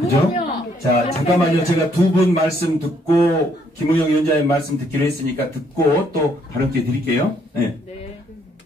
그죠? 자, 잠깐만요. 제가 두 분 말씀 듣고 김우영 위원장님 말씀 듣기로 했으니까 듣고 또 발언 기회 드릴게요. 네.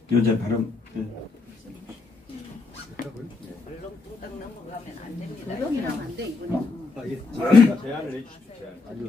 위원장 발언. 네.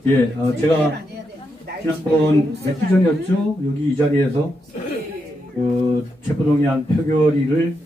예, 어, 제가 지난번 며칠 전이었죠? 여기 이 자리에서 그 체포동의안 표결일을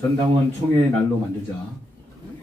전당원 총회 날로 만들자.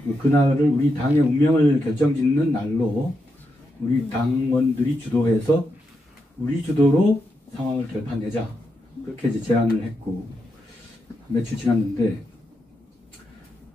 그 그날을 우리 당의 운명을 결정짓는 날로 우리 당원들이 주도해서 우리 주도로 상황을 결판내자. 그렇게 이제 제안을 했고 며칠 지났는데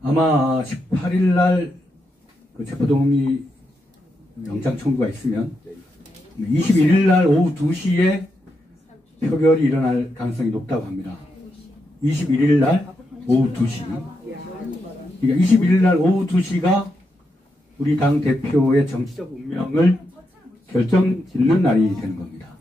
아마 18일 날그 체포동의 영장 청구가 있으면 21일 날 오후 2시에 표결이 일어날 가능성이 높다고 합니다. 21일 날 오후 2시. 그러니까 21일 날 오후 2시가 우리 당 대표의 정치적 운명을 결정 짓는 날이 되는 겁니다.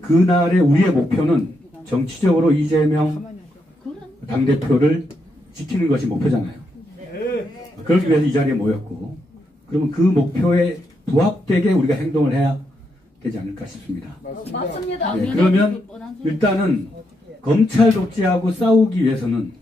그날의 우리의 목표는 정치적으로 이재명 당대표를 지키는 것이 목표잖아요. 그러기 위해서 이 자리에 모였고, 그러면 그 목표에 부합되게 우리가 행동을 해야 되지 않을까 싶습니다. 맞습니다. 네, 그러면 일단은 검찰 독재하고 싸우기 위해서는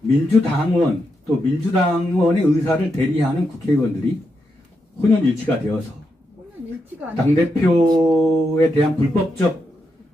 민주당원 또 민주당원의 의사를 대리하는 국회의원들이 혼연일치가 되어서 당대표에 대한 불법적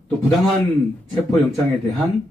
또 부당한 체포영장에 대한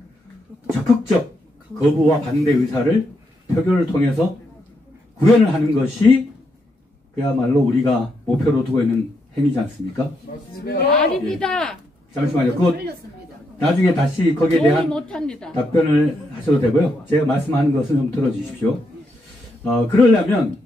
적극적 거부와 반대 의사를 표결을 통해서 구현을 하는 것이 그야말로 우리가 목표로 두고 있는 행위지 않습니까? 아닙니다. 잠시만요. 그거 나중에 다시 거기에 대한 못합니다. 답변을 하셔도 되고요. 제가 말씀하는 것을 좀 들어주십시오. 어, 그러려면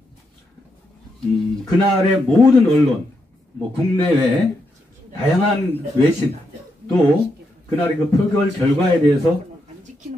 음, 그날의 모든 언론, 뭐 국내외 다양한 외신 또 그날의 그 표결 결과에 대해서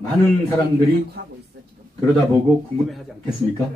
많은 사람들이 들여다보고 궁금해하지 않겠습니까?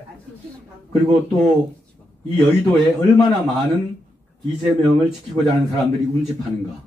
그리고 또 이 여의도에 얼마나 많은 이재명을 지키고자 하는 사람들이 운집하는가.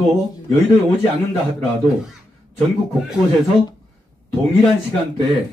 또 여의도에 오지 않는다 하더라도 전국 곳곳에서 동일한 시간대에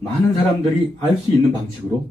많은 사람들이 알 수 있는 방식으로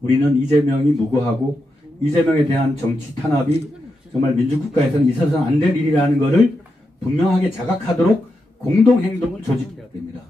우리는 이재명이 무고하고 이재명에 대한 정치 탄압이 정말 민주국가에서는 있어서는 안 될 일이라는 것을 분명하게 자각하도록 공동행동을 조직해야 됩니다.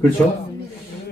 그렇죠?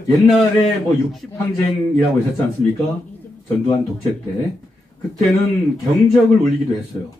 옛날에 뭐 60항쟁이라고 있었지 않습니까? 전두환 독재 때. 그때는 경적을 울리기도 했어요.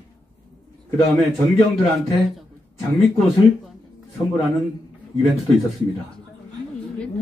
그 다음에 전경들한테 장미꽃을 선물하는 이벤트도 있었습니다.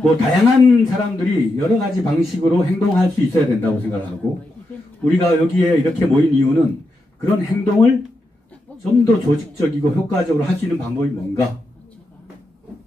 뭐 다양한 사람들이 여러 가지 방식으로 행동할 수 있어야 된다고 생각을 하고 우리가 여기에 이렇게 모인 이유는 그런 행동을 좀 더 조직적이고 효과적으로 할 수 있는 방법이 뭔가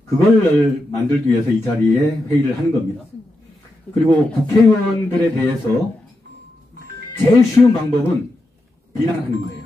그걸 만들기 위해서 이 자리에 회의를 하는 겁니다. 그리고 국회의원들에 대해서 제일 쉬운 방법은 비난하는 거예요.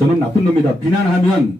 저는 나쁜 놈이다. 비난하면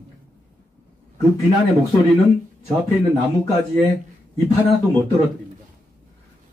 그 비난의 목소리는 저 앞에 있는 나뭇가지에 잎 하나도 못 떨어뜨립니다.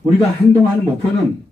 우리가 행동하는 목표는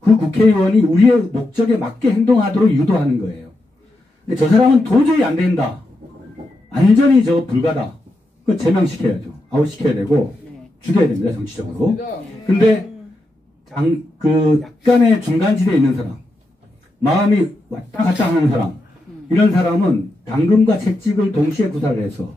그 국회의원이 우리의 목적에 맞게 행동하도록 유도하는 거예요. 근데 저 사람은 도저히 안 된다. 완전히 저 불가다. 그 제명시켜야죠. 아웃시켜야 되고 죽여야 됩니다. 정치적으로. 근데 장, 그 약간의 중간지대에 있는 사람, 마음이 왔다 갔다 하는 사람, 이런 사람은 당금과 채찍을 동시에 구사를 해서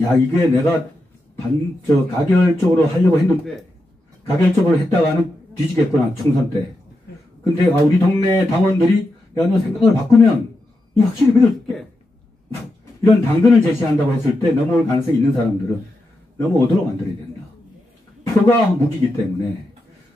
야 이게 내가 반 저 가결적으로 하려고 했는데 가결적으로 했다가는 뒤지겠구나 총선 때. 근데 아, 우리 동네 당원들이 야 너 생각을 바꾸면 이 확실히 믿어줄게. 이런 당근을 제시한다고 했을 때 넘어올 가능성이 있는 사람들은 넘어오도록 만들어야 된다. 표가 무기이기 때문에.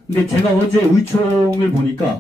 근데 제가 어제 의총을 보니까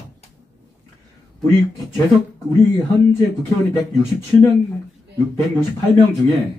우리 재석 우리 현재 국회의원이 167명 168명 중에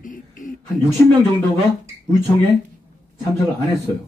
한 60명 정도가 의총에 참석을 안 했어요.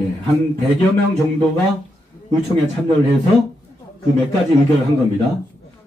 예, 한 100여 명 정도가 의총에 참여를 해서 그 몇 가지 의결을 한 겁니다.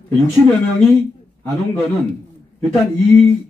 60여 명이 안 온 거는 일단 이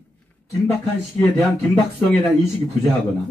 긴박한 시기에 대한 긴박성에 대한 인식이 부재하거나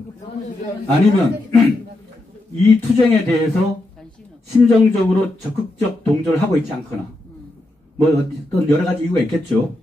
아니면 이 투쟁에 대해서 심정적으로 적극적 동조를 하고 있지 않거나 뭐 어떤 여러 가지 이유가 있겠죠.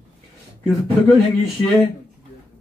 그래서 표결 행위 시에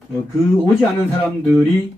어, 그 오지 않은 사람들이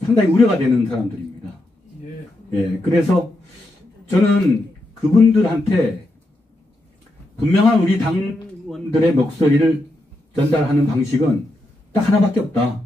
상당히 우려가 되는 사람들입니다. 예, 그래서 저는 그분들한테 분명한 우리 당원들의 목소리를 전달하는 방식은 딱 하나밖에 없다.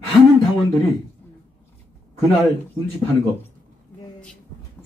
많은 당원들이 그날 운집하는 것.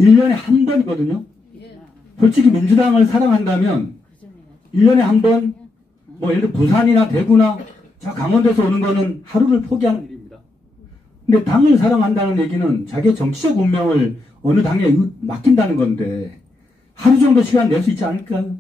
1년에 한 번이거든요. 솔직히 민주당을 사랑한다면 1년에 한 번, 뭐 예를 들어 부산이나 대구나 저 강원도에서 오는 거는 하루를 포기하는 일입니다. 근데 당을 사랑한다는 얘기는 자기의 정치적 운명을 어느 당에 의- 맡긴다는 건데 하루 정도 시간 낼 수 있지 않을까요?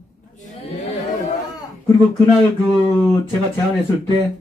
그리고 그날 그 제가 제안했을 때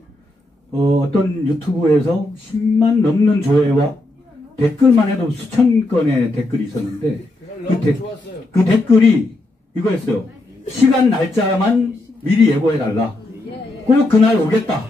어, 떤 유튜브에서 10만 넘는 조회와 댓글만 해도 수천 건의 댓글이 있었는데 그, 데- 그 댓글이 이거였어요. 시간 날짜만 미리 예고해 달라. 꼭 그날 오겠다.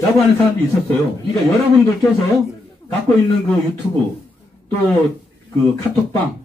라고 하는 사람도 있었어요. 그러니까 여러분들께서 갖고 있는 그 유튜브 또 그 카톡방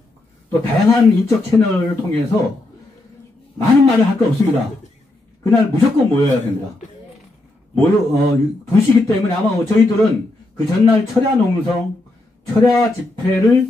또 다양한 인적 채널을 통해서 많은 말을 할 거 없습니다. 그날 무조건 모여야 된다. 모여, 어, 도시기 때문에 아마 저희들은 그 전날 철야 농성, 철야 집회를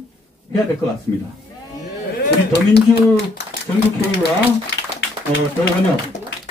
해야 될 것 같습니다. 우리 더민주 전국회의와 어, 더원협,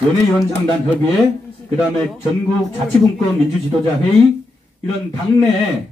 원외위원장단 협의회, 그 다음에 전국 자치분권 민주지도자 회의, 이런 당내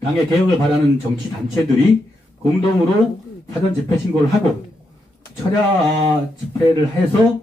당의 개혁을 바라는 정치 단체들이 공동으로 사전 집회 신고를 하고 철야 집회를 해서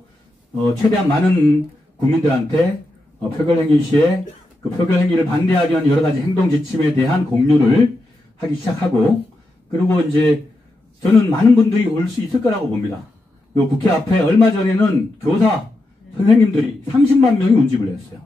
어, 최대한 많은 국민들한테 어, 표결 행위 시에 그 표결 행위를 반대하기 위한 여러 가지 행동 지침에 대한 공유를 하기 시작하고 그리고 이제 저는 많은 분들이 올 수 있을 거라고 봅니다. 요 국회 앞에 얼마 전에는 교사 선생님들이 30만 명이 운집을 했어요.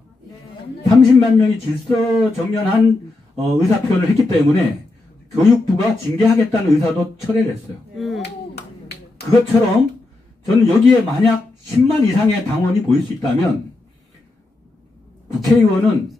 30만 명이 질서 정연한 어, 의사 표현을 했기 때문에 교육부가 징계하겠다는 의사도 철회를 했어요. 그것처럼 저는 여기에 만약 10만 이상의 당원이 모일 수 있다면 국회의원은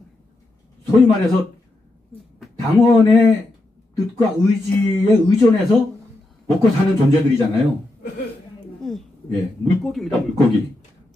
소위 말해서 당원의 뜻과 의지에 의존해서 먹고 사는 존재들이잖아요. 예, 물고기입니다, 물고기.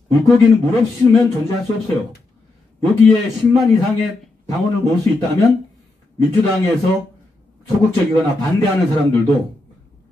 물고기는 물 없으면 존재할 수 없어요. 여기에 10만 이상의 당원을 모을 수 있다면 민주당에서 소극적이거나 반대하는 사람들도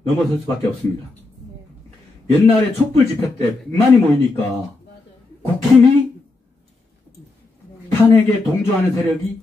넘어설 수밖에 없습니다. 옛날에 촛불 집회 때 100만이 모이니까 국힘이 탄핵에 동조하는 세력이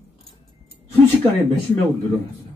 순식간에 몇십 명으로 늘어났어요.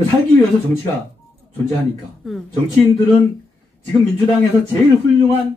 그 살기 위해서 정치가 존재하니까. 정치인들은 지금 민주당에서 제일 훌륭한,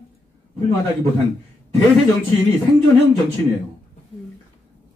훌륭하다기보다는 대세 정치인이 생존형 정치인이에요.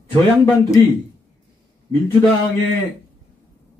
저 양반들이 민주당의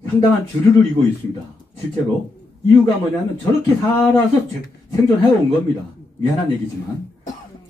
상당한 주류를 이고 있습니다. 실제로. 이유가 뭐냐면 저렇게 살아서 제- 생존해 온 겁니다. 미안한 얘기지만.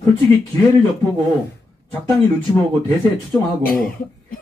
솔직히 기회를 엿보고 적당히 눈치 보고 대세에 추종하고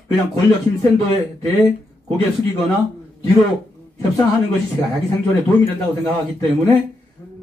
그냥 권력 힘센 도에 대해 고개 숙이거나 뒤로 협상하는 것이 제가 자기 생존에 도움이 된다고 생각하기 때문에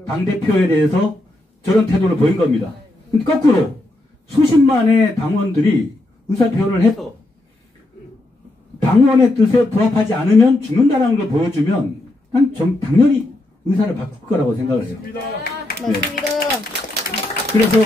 당대표에 대해서 저런 태도를 보인 겁니다. 근데 거꾸로 수십만의 당원들이 의사표현을 해서 당원의 뜻에 부합하지 않으면 죽는다라는 걸 보여주면 난 좀 당연히 의사를 바꿀 거라고 생각을 해요. 맞습니다. 그래서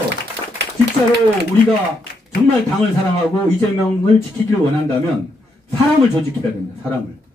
진짜로 우리가 정말 당을 사랑하고 이재명을 지키기를 원한다면 사람을 조직해야 됩니다. 사람을.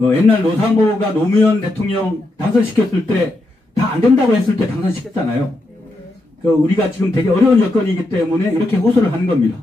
어, 옛날 노사모가 노무현 대통령 당선시켰을 때 다 안 된다고 했을 때 당선시켰잖아요. 그 우리가 지금 되게 어려운 여건이기 때문에 이렇게 호소를 하는 겁니다.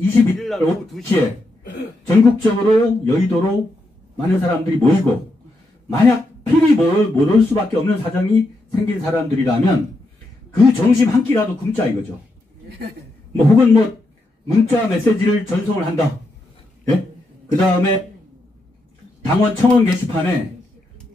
21일 날 오후 2시에 전국적으로 여의도로 많은 사람들이 모이고 만약 필히 못올 수밖에 없는 사정이 생긴 사람들이라면 그 정심 한 끼라도 굶자 이거죠. 뭐 혹은 뭐 문자 메시지를 전송을 한다. 예? 그 다음에 당원 청원 게시판에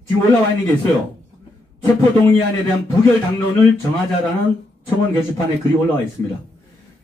지금 올라와 있는 게 있어요. 체포동의안에 대한 부결 당론을 정하자라는 청원 게시판에 글이 올라와 있습니다.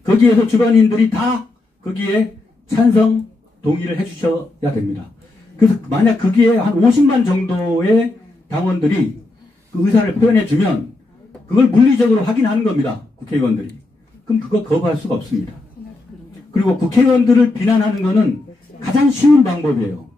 거기에서 주변인들이 다 거기에 찬성 동의를 해주셔야 됩니다. 그래서 만약 거기에 한 50만 정도의 당원들이 그 의사를 표현해 주면 그걸 물리적으로 확인하는 겁니다. 국회의원들이. 그럼 그거 거부할 수가 없습니다. 그리고 국회의원들을 비난하는 것은 가장 쉬운 방법이에요.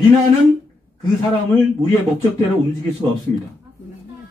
비난은 그 사람을 우리의 목적대로 움직일 수가 없습니다.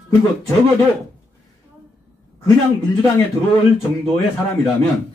그리고 적어도 그냥 민주당에 들어올 정도의 사람이라면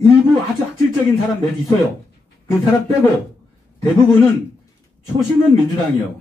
일부 아주 악질적인 사람들이 있어요. 그 사람 빼고 대부분은 초심은 민주당이요.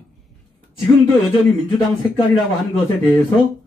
지금도 여전히 민주당 색깔이라고 하는 것에 대해서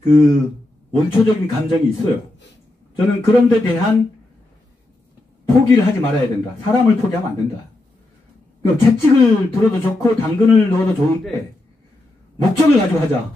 그 원초적인 감정이 있어요. 저는 그런 데 대한 포기를 하지 말아야 된다. 사람을 포기하면 안 된다. 그 채찍을 들어도 좋고 당근을 넣어도 좋은데 목적을 가지고 하자.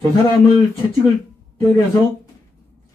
저 사람을 채찍을 때려서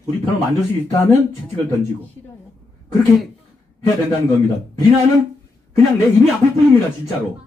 우리 편을 만들 수 있다면 채찍을 던지고 그렇게 해야 된다는 겁니다. 비난은 그냥 내 입이 아플 뿐입니다. 진짜로.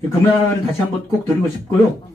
그 말을 다시 한번 꼭 드리고 싶고요.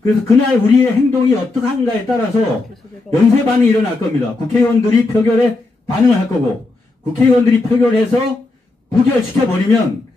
그래서 그날 우리의 행동이 어떠한가에 따라서 연쇄 반응이 일어날 겁니다. 국회의원들이 표결에 반응을 할 거고 국회의원들이 표결해서 부결시켜버리면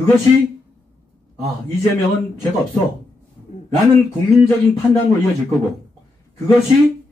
그것이 아 이재명은 죄가 없어. 라는 국민적인 판단으로 이어질 거고 그것이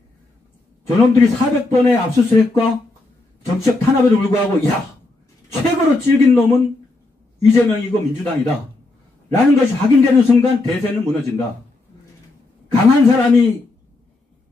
저놈들이 400번의 압수수색과 정치적 탄압에도 불구하고 야 최고로 찔긴 놈은 이재명이고 민주당이다. 라는 것이 확인되는 순간 대세는 무너진다. 강한 사람이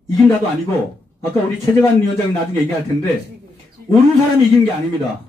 이긴다도 아니고 아까 우리 최재관 위원장이 나중에 얘기할 텐데 옳은 사람이 이긴 게 아닙니다.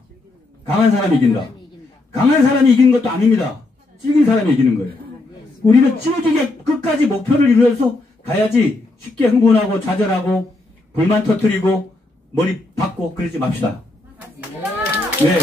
강한 사람이 이긴다 강한 사람이 이기는 것도 아닙니다 찔긴 사람이 이기는 거예요 우리는 찔기게 끝까지 목표를 이루어서 가야지 쉽게 흥분하고 좌절하고 불만 터뜨리고 머리 박고 그러지 맙시다. 네.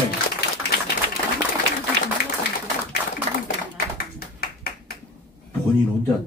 본인 혼자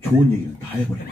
좋은 얘기를 다 해버리네.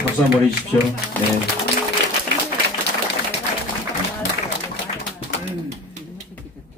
박수 한번 해주십시오. 네.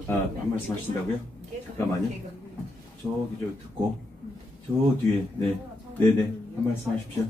아, 한 말씀 하신다고요? 잠깐만요. 저기 저 듣고 저 뒤에 네, 네, 네, 한 말씀 하십시오.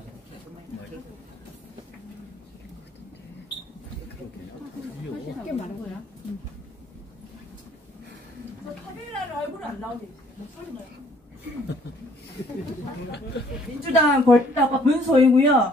민주당 권리당과 문소이고요.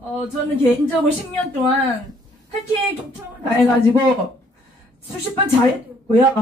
어, 저는 개인적으로 10년 동안 해킹 도청을 당해가지고 수십 번 자해했고요.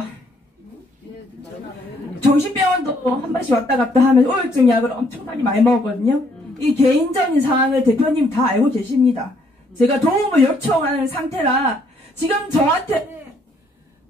정신병원도 한 번씩 왔다 갔다 하면서 우울증 약을 엄청나게 많이 먹었거든요. 이 개인적인 상황을 대표님 다 알고 계십니다. 제가 도움을 요청하는 상태라 지금 저한테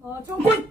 어, 정권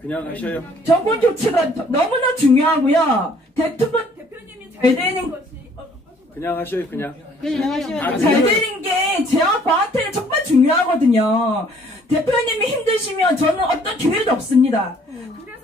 그냥 하셔요. 정권 교체가 너무나 중요하고요. 대통령 대표님이 잘 되는 것이 어, 그냥 하셔요. 그냥. 잘 되는 게 제가 저한테는 정말 중요하거든요. 대표님이 힘드시면 저는 어떤 기회도 없습니다.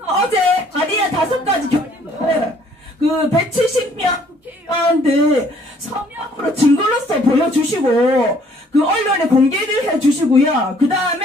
어제 아리아 다섯 가지 결의를 그 170명 국회의원들 서명으로 증거로서 보여주시고 그 언론에 공개를 해주시고요. 그 다음에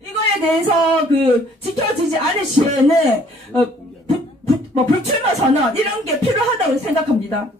이거에 대해서 그 지켜지지 않을 시에는 어, 부- 부- 뭐 불출마 선언 이런 게 필요하다고 생각합니다.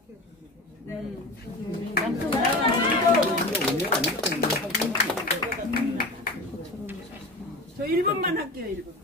저 1분만 할게요, 1분.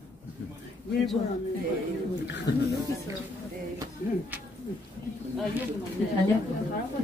안녕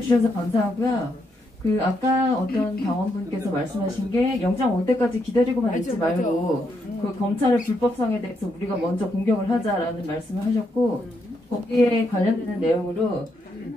주셔서 감사하고요. 그 아까 어떤 당원분께서 말씀하신 게 영장 올 때까지 기다리고만 있지 말고 그 검찰의 불법성에 대해서 우리가 먼저 공격을 하자라는 말씀을 하셨고 거기에 관련되는 내용으로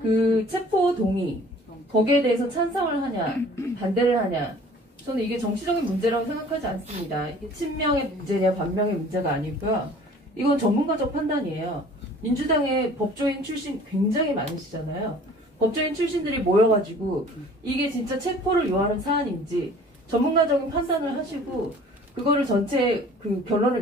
그 체포 동의 거기에 대해서 찬성을 하냐 반대를 하냐 저는 이게 정치적인 문제라고 생각하지 않습니다. 이게 친명의 문제냐 반명의 문제가 아니고요. 이건 전문가적 판단이에요. 민주당의 법조인 출신 굉장히 많으시잖아요. 법조인 출신들이 모여가지고 이게 진짜 체포를 요하는 사안인지 전문가적인 판단을 하시고 그거를 전체 그 결론을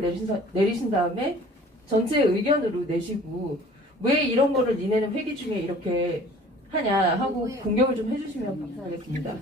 내리신, 사- 내리신 다음에 전체 의견으로 내시고 왜 이런 거를 니네는 회기 중에 이렇게 하냐 하고 공격을 좀 해주시면 감사하겠습니다.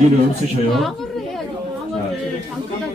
일은 없으셔요. 방어를 해야지. 방어를. 방어가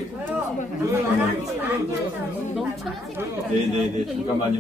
네네네 잠깐만요.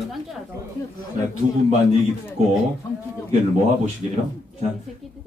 자, 두 분만 얘기 듣고 의견을 모아 보시게요. 자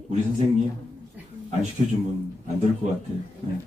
우리 선생님 안 시켜주면 안 될 것 같아요. 네.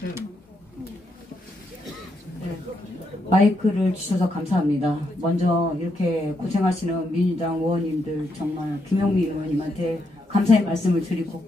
마이크를 주셔서 감사합니다. 먼저 이렇게 고생하시는 민주당 의원님들 정말 김영민 의원님한테 감사의 말씀을 드리고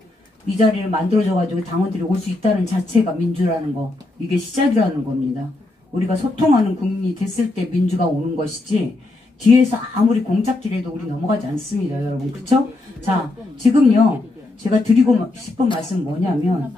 이 자리를 만들어줘가지고 당원들이 올 수 있다는 자체가 민주라는 거 이게 시작이라는 겁니다. 우리가 소통하는 국민이 됐을 때 민주가 오는 것이지 뒤에서 아무리 공작질해도 우리 넘어가지 않습니다, 여러분. 그쵸? 자, 지금요. 제가 드리고 싶은 말씀 뭐냐면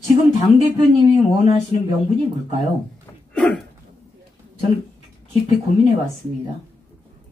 지금 당대표님이 원하시는 명분이 뭘까요? 저는 깊이 고민해 봤습니다.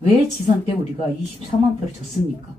왜 지선 때 우리가 24만 표를 줬습니까?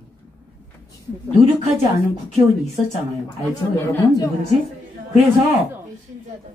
노력하지 않은 국회의원이 있었잖아요. 알죠, 여러분? 누군지? 그래서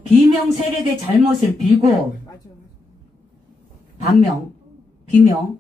비명 세력의 잘못을 빌고 반명, 비명,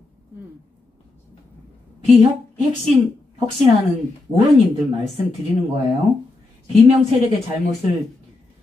비혁신, 혁신하는 의원님들 말씀 드리는 거예요. 비명 세력의 잘못을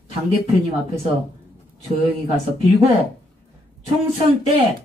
당대표님 앞에서 조용히 가서 빌고 총선 때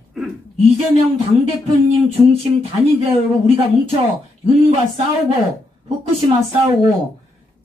이재명 당대표님 중심 단일대로 우리가 뭉쳐 윤과 싸우고 후쿠시마 싸우고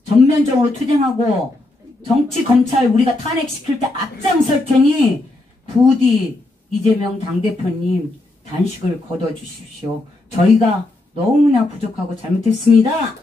전면적으로 투쟁하고 정치 검찰 우리가 탄핵시킬 때 앞장설 테니 부디 이재명 당대표님 단식을 거둬주십시오. 저희가 너무나 부족하고 잘못했습니다.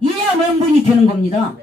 이래야 명분이 되는 겁니다.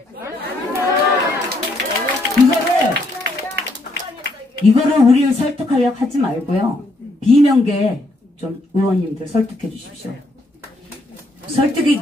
이거를 우리를 설득하려고 하지 말고요. 비명계 좀 의원님들 설득해 주십시오. 설득이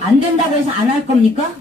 안 된다고 해서 안 할 겁니까?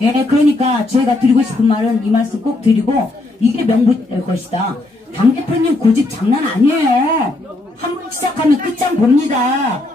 예, 그러니까 제가 드리고 싶은 말은 이 말씀 꼭 드리고 이게 명분될 것이다. 당 대표님 고집 장난 아니에요. 한 번 시작하면 끝장 봅니다.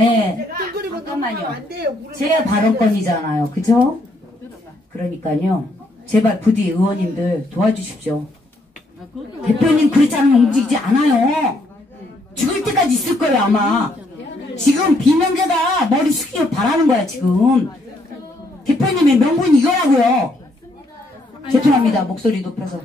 예, 잠깐만요. 제 발언권이잖아요. 그죠? 그러니까요. 제발 부디 의원님들 도와주십시오. 대표님 그렇지 않으면 움직이지 않아요. 죽을 때까지 있을 거예요 아마. 지금 비명계가 머리 숙이고 바라는 거야 지금. 대표님의 명분이 이거라고요. 죄송합니다 목소리 높여서.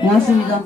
고맙습니다.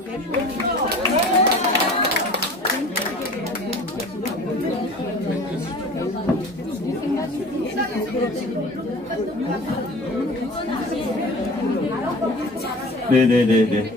네네네네.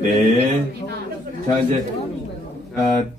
네. 자, 이제, 아,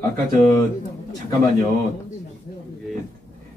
아까 저, 잠깐만요.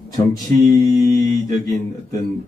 정치적인 어떤,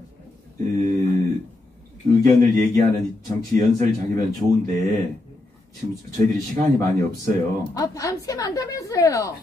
그, 의견을 얘기하는 정치 연설 장이면 좋은데, 지금 저희들이 시간이 많이 없어요. 아, 밤새 만다면서요.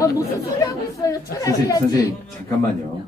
아, 무슨 소리 하고 있어요? 선생님. 선생님, 잠깐만요.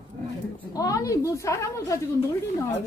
아니, 뭐 사람을 가지고 놀리나.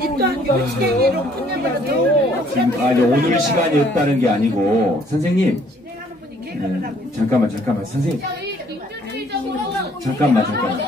일단 열시경이로 끝내버려도 지금, 아니, 오늘 시간이 없다는 게 아니고, 선생님. 네, 잠깐만, 잠깐만, 선생님. 잠깐만, 잠깐만.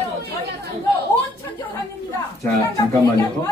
자, 잠깐만요.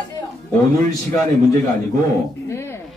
오늘 시간의 문제가 아니고, 네.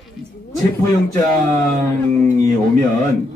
체포영장이 오면,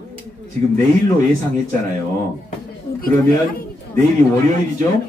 지금 내일로 예상했잖아요. 그러면, 내일이 월요일이죠?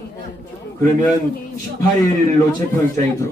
그러면 18일로 체포영장이 들어.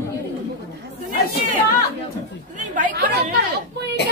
선생님 마이크를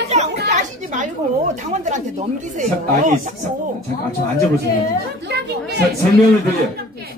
혼자 혼자 하시지 말고 당원들한테 넘기세요. 사- 아니, 사- 사- 잠깐, 좀 앉아보세요. 사- 설명을 드려요.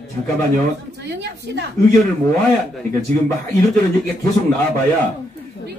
잠깐만요. 합시다. 의견을 모아야 한다니까. 지금 막 이런저런 얘기가 계속 나와봐야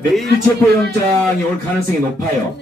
내일 체포영장이 올 가능성이 높아요.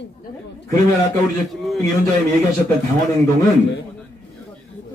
그러면 아까 우리 저 김우영 위원장님이 얘기하셨던 당원 행동은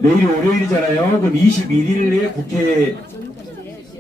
내일이 월요일이잖아요. 그럼 21일에 국회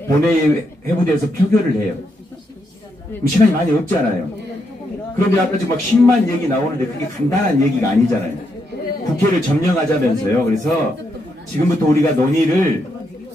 본회의 회부돼서 표결을 해요. 시간이 많이 없잖아요. 그런데 아까 지금 막 10만 얘기 나오는데 그게 간단한 얘기가 아니잖아요. 국회를 점령하자면서요. 그래서 지금부터 우리가 논의를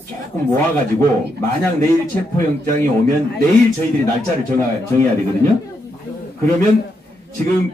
조금 모아가지고 만약 내일 체포영장이 오면 내일 저희들이 날짜를 정하, 정해야 되거든요. 그러면 지금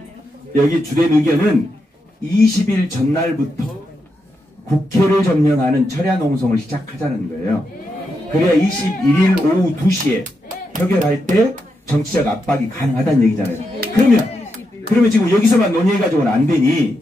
여기 주된 의견은 20일 전날부터 국회를 점령하는 철야 농성을 시작하자는 거예요. 그래야 21일 오후 2시에 표결할 때 정치적 압박이 가능하다는 얘기잖아요. 그러면 그러면 지금 여기서만 논의해가지고는 안 되니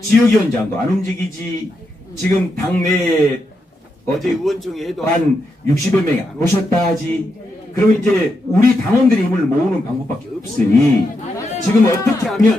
지역위원장도 안 움직이지 지금 당내에 어제 의원총회에도 한 60여 명이 안 오셨다 하지 그러면 이제 우리 당원들의 힘을 모으는 방법밖에 없으니 지금 어떻게 하면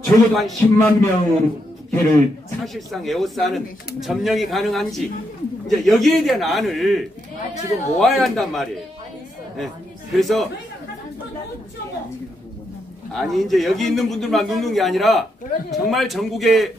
적어도 한 10만 명회를 사실상 에워싸는 점령이 가능한지 이제 여기에 대한 안을 지금 모아야 한단 말이에요. 네. 그래서 아니 이제 여기 있는 분들만 눕는 게 아니라 정말 전국에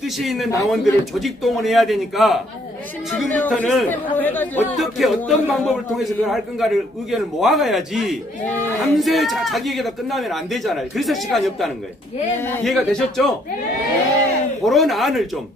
뜻이 있는 당원들을 조직 동원해야 되니까 지금부터는 어떻게 어떤 방법을 통해서 그걸 할 건가를 의견을 모아가야지 밤새 자, 자기 얘기가 끝나면 안 되잖아요. 그래서 시간이 없다는 거예요. 이해가 되셨죠? 그런 안을 좀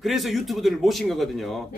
그래서 유튜브들을 모신 거거든요.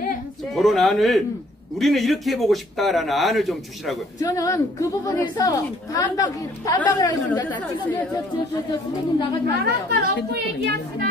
그런 안을 우리는 이렇게 해보고 싶다라는 안을 좀 주시라고요. 저는 그 부분에서 반박, 반박을 하겠습니다. 지금 저, 저, 저, 저, 저 선생님 나가지 마세요. 업고 얘기합시다.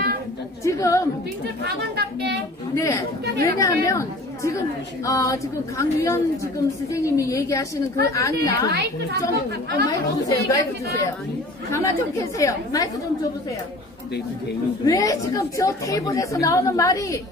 지금 민주 박원답게. 네, 왜냐하면 지금 어 지금 강위원 지금 선생님이 얘기하시는 그 안이나 마이크 좀 어, 마이크 주세요, 마이크 주세요. 가만 좀 계세요. 마이크 좀 줘보세요. 왜 지금 저 테이블에서 나오는 말이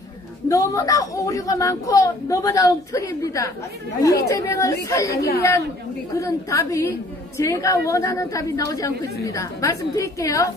너무나 오류가 많고 너무나 엉터리입니다. 이재명을 살리기 위한 그런 답이 제가 원하는 답이 나오지 않고 있습니다. 말씀드릴게요.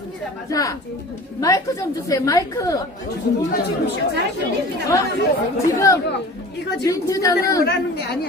자, 마이크 좀 주세요. 마이크. 어? 지금 민주당은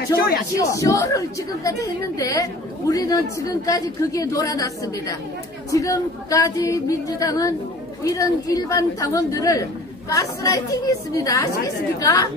정치 쇼를 지금까지 했는데 우리는 지금까지 그게 놀아났습니다. 지금까지 민주당은 이런 일반 당원들을 가스라이팅이 있습니다. 아시겠습니까?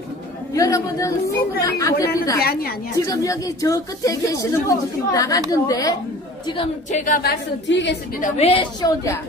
여러분은 속으면 안 됩니다. 지금 여기 저 끝에 계시는 분 지금 나갔는데 지금 제가 말씀드리겠습니다. 왜 쇼냐?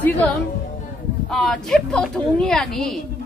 지금 어, 체포 동의안이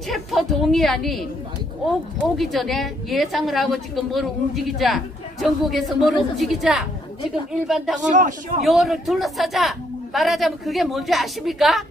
체포 동의안이 오, 오기 전에 예상을 하고 지금 뭐를 움직이자 전국에서 뭐를 움직이자 지금 일반 당원 요를 둘러싸자 말하자면 그게 뭔지 아십니까?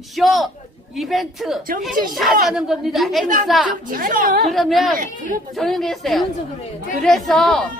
쇼 이벤트 행사하자는 겁니다. 행사. 그러면 조용히 했어요. 그래서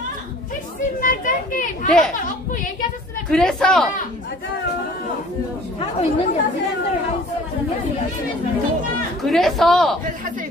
핵심만 짧게 네. 업고 얘기하셨으면 그래서 그래서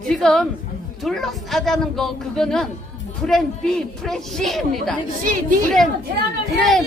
지금 둘러싸자는 거 그거는 plan B, plan C입니다. C, D. plan, plan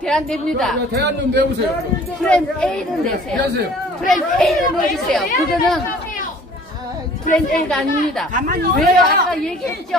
대안됩니다. 대안 좀 내보세요. plan A를 내세요. plan A를 내주세요. 그거는 plan A가 아닙니다. 왜 아까 얘기했죠?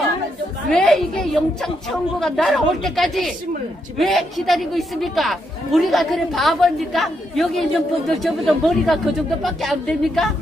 왜 이게 영장 청구가 날아올 때까지 왜 기다리고 있습니까? 우리가 그래 바보입니까? 여기 있는 분들 저보다 머리가 그 정도밖에 안 됩니까?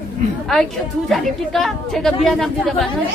IQ 두 자리입니까? 제가 미안합니다만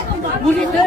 우리들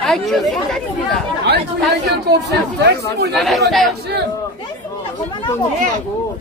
IQ 세 자리입니다. 아이고 얘기할 거 없이 핵심을 얘기하면 알았어요. 핵심.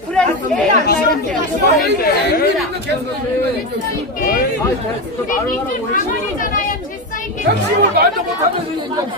프렌 A가 얘기는 계속 얘기해야죠. 우리 민주 당원이잖아요. 질서 있게. 핵심을 말도 못하면서 얘기하고.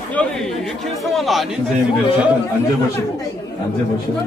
특별히 일으킬 상황 아닌데 선생님들 잠깐 앉아보시고 앉아보시고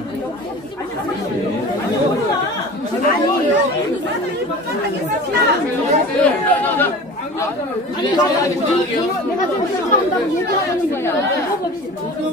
내가 지금 죄송한다고 얘기하는 거야.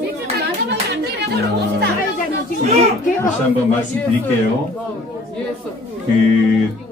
민주 많은 안 되려고 다시 한번 말씀드릴게요. 그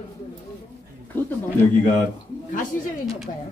여기가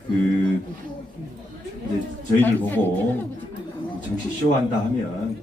그 이제 저희들 보고 정치 쇼 한다 하면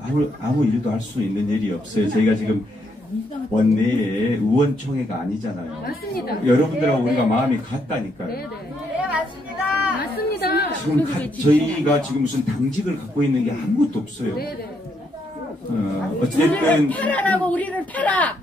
아무 아무 일도 할 수 있는 일이 없어요. 저희가 지금 원내에 의원총회가 아니잖아요. 맞습니다. 여러분들하고 우리가 마음이 같다니까요. 맞습니다. 지금 가- 저희가 지금 무슨 당직을 갖고 있는 게 아무것도 없어요. 어, 어쨌든 팔아라고 우리를 팔아.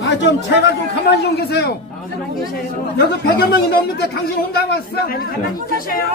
아 좀 제발 좀 가만히 좀 계세요. 여기 100여 명이 넘는데 당신 혼자 왔어?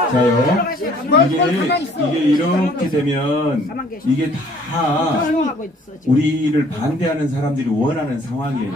자요. 이게 이게 이렇게 되면 이게 다 우리를 반대하는 사람들이 원하는 상황이에요.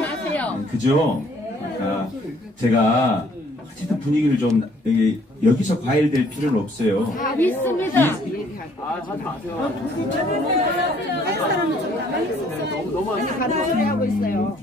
마세요. 그죠? 그러니까 제가 어쨌든 분위기를 좀 여기, 여기서 과열될 필요는 없어요. 있습니다.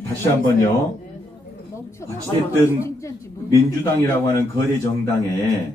다시 한번요. 어쨌든 민주당이라고 하는 거대 정당에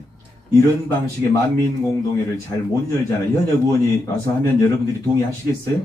이런 방식의 만민공동회를 잘 못 열잖아요. 현역 의원이 와서 하면 여러분들이 동의하시겠어요?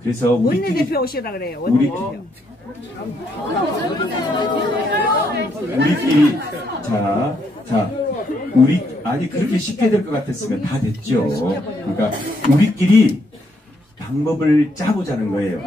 그래서 우리끼리 원내대표 오시라 그래요. 우리. 우리끼리 자, 자, 우리 아니 그렇게 쉽게 될 것 같았으면 다 됐죠. 그러니까 우리끼리 방법을 짜보자는 거예요.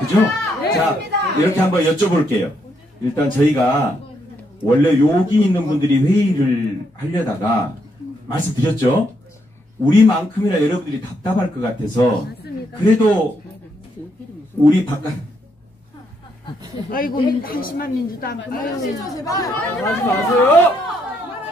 그죠? 자, 이렇게 한번 여쭤볼게요. 일단 저희가 원래 여기 있는 분들이 회의를 하려다가 말씀드렸죠? 우리만큼이나 여러분들이 답답할 것 같아서 그래도 우리 바깥 아이고 민- 한심한 민주당.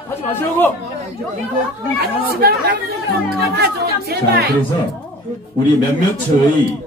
하지 마시라고. 자, 그래서 우리 몇몇의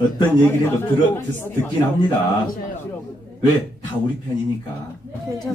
어떤 얘기를 해도 들어, 듣, 듣긴 합니다. 왜? 다 우리 편이니까.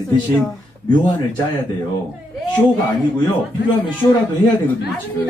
대신 묘안을 짜야 돼요. 쇼가 아니고요. 필요하면 쇼라도 해야 되거든요, 지금.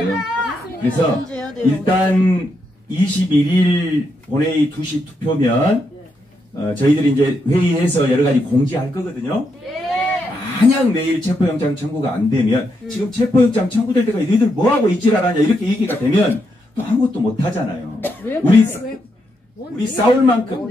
그래서 일단 21일 본회의 2시 투표면 어, 저희들이 이제 회의해서 여러 가지 공지할 거거든요. 만약 내일 체포영장 청구가 안 되면 지금 체포영장 청구될 때까지 너희들 뭐하고 있지라냐 이렇게 얘기가 되면 또 아무것도 못 하잖아요. 우리 싸- 우리 싸울 만큼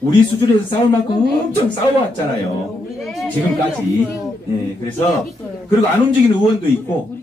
우리 수준에서 싸울 만큼 엄청 싸워왔잖아요. 지금까지. 예, 그래서 그리고 안 움직이는 의원도 있고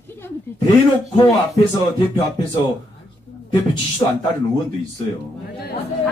대놓고 앞에서 대표 앞에서 대표 지시도 안 따르는 의원도 있어요.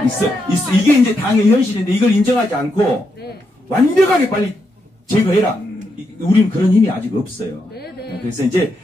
있어, 있어. 이게 이제 당의 현실인데 이걸 인정하지 않고 완벽하게 빨리 제거해라. 이- 우리는 그런 힘이 아직 없어요. 그래서 이제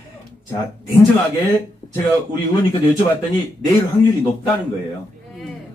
자 냉정하게 제가 우리 의원님께도 여쭤봤더니 내일 확률이 높다는 거예요.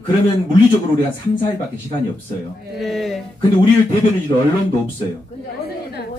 그러면 물리적으로 우리가 3, 4일밖에 시간이 없어요. 근데 우리를 대변해주는 언론도 없어요.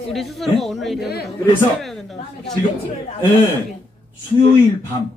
우리 스스로가 네? 오늘 이래서 그래서 지금 예, 수요일 밤,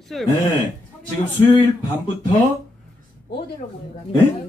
수요일 예, 지금 수요일 밤부터 예?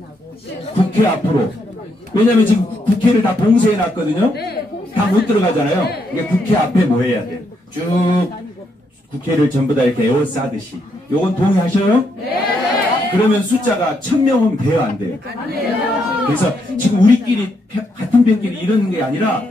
국회 앞으로 왜냐하면 지금 국회를 다 봉쇄해 놨거든요. 다 못 들어가잖아요. 그러니까 국회 앞에 뭐 해야 돼? 쭉 국회를 전부 다 이렇게 에워싸듯이. 요건 동의하셔요? 그러면 숫자가 천 명은 돼요, 안 돼요? 그래서 지금 우리끼리 펴- 같은 편끼리 이러는 게 아니라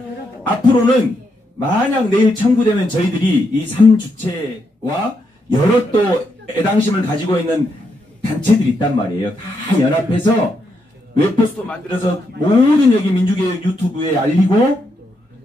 앞으로는 만약 내일 청구되면 저희들이 이 3주체와 여러 또 애당심을 가지고 있는 단체들이 있단 말이에요. 다 연합해서 웹포스터 만들어서 모든 여기 민주개혁 유튜브에 알리고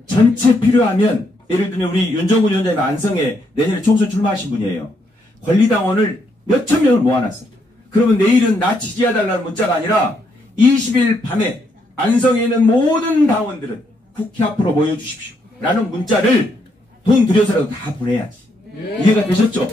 전체 필요하면 예를 들면 우리 윤정구 위원장님 안성에 내년에 총선 출마하신 분이에요. 권리당원을 몇천 명을 모아놨어. 그러면 내일은 나 지지해달라는 문자가 아니라 20일 밤에 안성에 있는 모든 당원들은 국회 앞으로 모여주십시오. 라는 문자를 돈 들여서라도 다 보내야지. 이해가 되셨죠?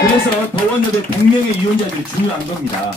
그래서 더원협의 100명의 위원자들이 중요한 겁니다.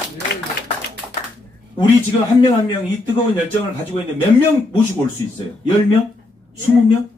우리 지금 한 명 한 명이 뜨거운 열정을 가지고 있는데 몇명 모시고 올 수 있어요? 10명? 20명?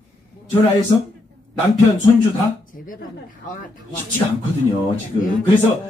전화해서? 남편, 손주 다? 쉽지가 않거든요, 지금. 그래서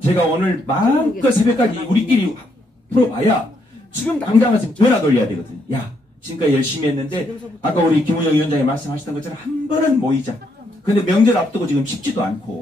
제가 오늘 마음껏 새벽까지 우리끼리 풀어봐야 지금 당장은 지금 전화 돌려야 되거든 요. 야, 지금까지 열심히 했는데 아까 우리 김은영 위원장이 말씀하셨던 것처럼 한 번은 모이자. 근데 명절 앞두고 지금 쉽지도 않고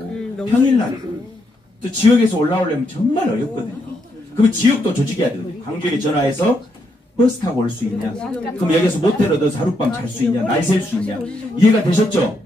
평일날 또 지역에서 올라오려면 정말 어렵거든요. 그러면 지역도 조직해야 되거든요. 광주에 전화해서 버스 타고 올 수 있냐? 그럼 여기서 모텔 얻어서 하룻밤 잘 수 있냐? 날 셀 수 있냐? 이해가 되셨죠?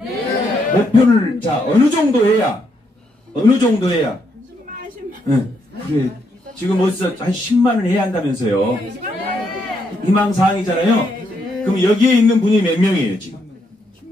목표를 자 어느 정도 해야 어느 정도 해야 응, 그래 지금 어디서 한 10만 원 해야 한다면서요 희망 사항이잖아요 그럼 여기에 있는 분이 몇 명이에요 지금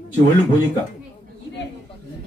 지금 얼른 보니까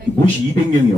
무엇이 200명이요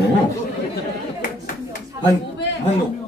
한 한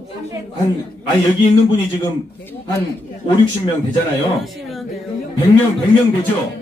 한, 아니, 여기 있는 분이 지금 한 5, 60명 되잖아요. 100명, 100명 되죠?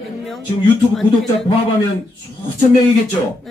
지금 유튜브 구독자 포함하면 수천 명이겠죠?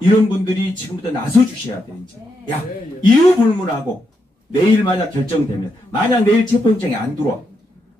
이런 분들이 지금부터 나서 주셔야 돼요, 이제. 야, 이유 불문하고 내일 만약 결정되면, 만약 내일 체포영장이 안 들어와.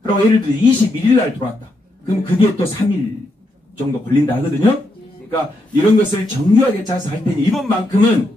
그럼 예를 들어 21일 날 들어왔다. 그럼 그게 또 3일 정도 걸린다 하거든요? 그러니까 이런 것을 정교하게 짜서 할 테니 이번만큼은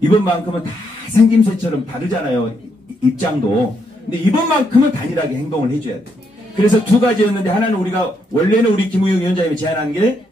이번만큼은 다 생김새처럼 다르잖아요. 입장도. 근데 이번만큼은 단일하게 행동을 해줘야 돼. 그래서 두 가지였는데 하나는 우리가 원래는 우리 김우영 위원장님이 제안한 게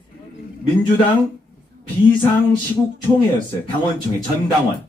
민주당 비상시국총회였어요. 당원총회, 전당원.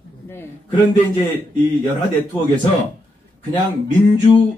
그런데 이제 이 여러 네트워크에서 그냥 민주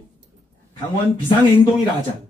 당원 비상행동이라 하자.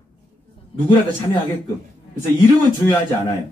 누구라도 참여하게끔. 그래서 이름은 중요하지 않아요.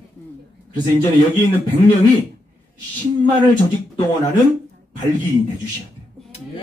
그래서 이제는 여기 있는 100명이 10만을 조직 동원하는 발기인 해주셔야 돼요.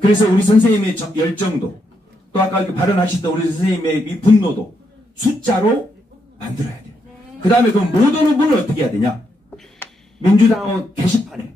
그래서 우리 선생님의 저- 열정도 또 아까 발언하셨던 우리 선생님의 이 분노도 숫자로 만들어야 돼요. 그 다음에 그럼 못 오는 분은 어떻게 해야 되냐? 민주당 게시판에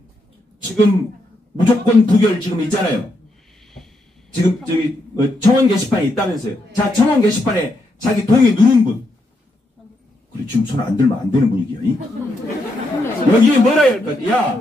지금 무조건 부결 지금 있잖아요. 지금 저기 뭐 청원 게시판에 있다면서요. 자 청원 게시판에 자기 동의 누른 분. 그래 지금 손 안 들면 안 되는 분위기야. 이? 여기에 뭐라 해야 할것 같아? 야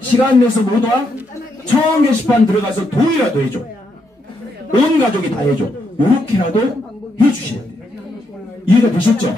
시간 내서 못 와? 청원 게시판 들어가서 동의라도 해줘. 온 가족이 다 해줘. 이렇게라도 해주셔야 돼요. 이해가 되셨죠?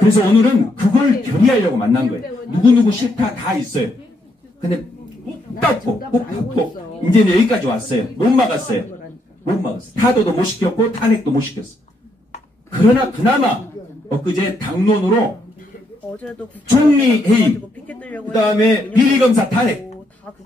그래서 오늘은 그걸 결의하려고 만난 거예요. 누구누구 싫다 다 있어요. 근데 꼭 닦고 꼭 닫고 이제는 여기까지 왔어요. 못 막았어요. 못 막았어요. 타도도 못 시켰고 탄핵도 못 시켰어. 그러나 그나마 엊그제 당론으로 총리 해임, 그 다음에 비리 검사 탄핵,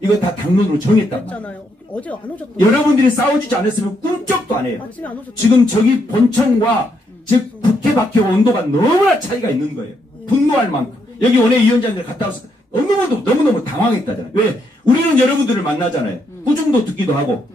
이거 다 당론으로 정했단 말이에요. 어제 안 오셨던 여러분들이 싸우지 않았으면 꿈쩍도 안 해요. 아침에 안 오셨던 지금 저기 본청과 즉 국회 밖에 온도가 너무나 차이가 있는 거예요. 분노할 만큼. 여기 원외위원장들 갔다 왔을 때 너무너무 너무너무 당황했다잖아요. 왜? 우리는 여러분들을 만나잖아요. 꾸중도 듣기도 하고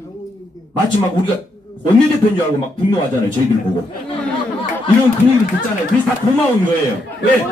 마치 막 우리가 원내대표인 줄 알고 막 분노하잖아요. 저희들 보고. 이런 분위기를 듣잖아요. 그래서 다 고마운 거예요. 왜?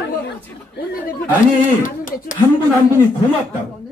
아니 한 분한 분이 고맙다고.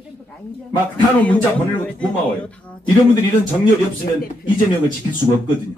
막 단어 문자 보내는 것도 고마워요. 이런 분들이 이런 정열이 없으면 이재명을 지킬 수가 없거든요.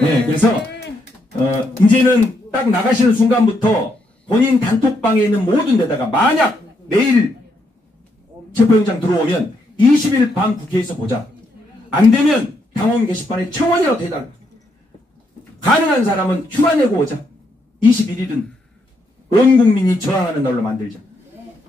네, 그래서 어, 이제는 딱 나가시는 순간부터 본인 단톡방에 있는 모든 데다가 만약 내일 체포영장 들어오면 20일 밤 국회에서 보자. 안 되면 당원 게시판에 청원이라도 해달라. 가능한 사람은 휴가 내고 오자. 21일은 온 국민이 저항하는 날로 만들자.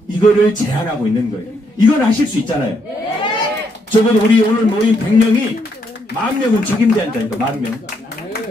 이거를 제안하고 있는 거예요. 이건 하실 수 있잖아요. 적어도 우리 오늘 모인 100명이 만 명은 책임져야 한다니까, 만 명.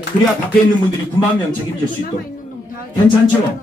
그래야 밖에 있는 분들이 9만 명 책임질 수 있도록. 괜찮죠?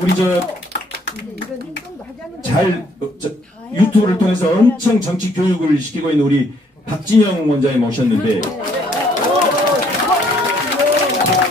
우리 저, 잘, 어, 저, 유튜브를 통해서 엄청 정치 교육을 시키고 있는 우리 박진영 원장님 오셨는데,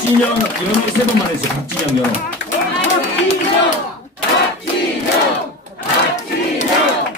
박진영 연호 세 번만 했어요, 박진영 연호.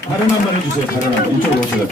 발언 한번 해주세요, 발언 한 번. 이쪽으로 오세요.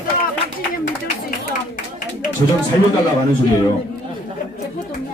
저좀 살려달라고 하는 소리예요.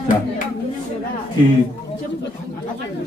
자, 그,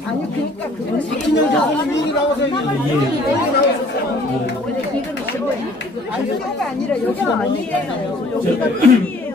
박진영 교수님 여기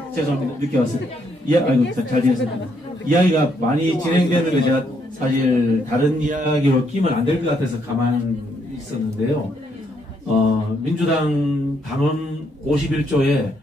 죄송합니다. 늦게 왔어요. 이야, 아이고, 잘- 잘 지냈습니다. 이야기가 많이 진행되는 게 제가 사실 다른 이야기로 끼면 안 될 것 같아서 가만히 있었는데요. 어, 민주당 당원 51조에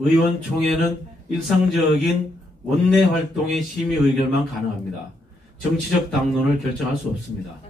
의원총회는 일상적인 원내 활동의 심의 의결만 가능합니다. 정치적 당론을 결정할 수 없습니다.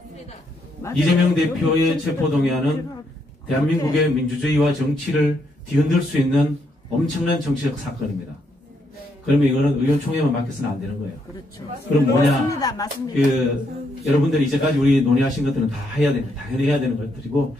이재명 대표의 체포동의안은 대한민국의 민주주의와 정치를 뒤흔들 수 있는 엄청난 정치적 사건입니다. 그러면 이거는 의원총회만 맡겨서는 안 되는 거예요. 그럼 뭐냐? 그 여러분들이 이제까지 우리 논의하신 것들은 다 해야 되는, 당연히 해야 되는 것들이고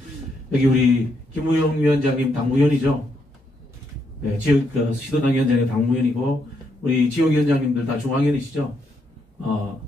여기 우리 김우영 위원장님 당무위원이죠. 네, 지역 그 시도당 위원장님 당무위원이고 우리 지역 위원장님들 다 중앙위원이시죠. 어,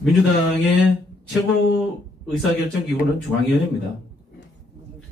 민주당의 최고 의사결정 기구는 중앙위원회입니다.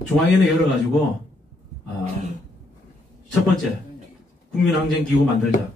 중앙위원회 열어가지고 아, 첫 번째 국민항쟁기구 만들자.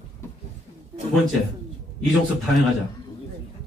두 번째 이종섭 탄핵하자.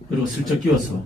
그리고 슬쩍 끼워서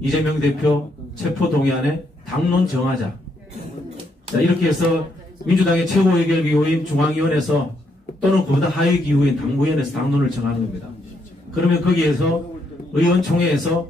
이재명 대표 체포 동의안에 당론 정하자. 자 이렇게 해서 민주당의 최고 의결기구인 중앙위원회에서 또는 그보다 하위 기구인 당무위원회에서 당론을 정하는 겁니다. 그러면 거기에서 의원총회에서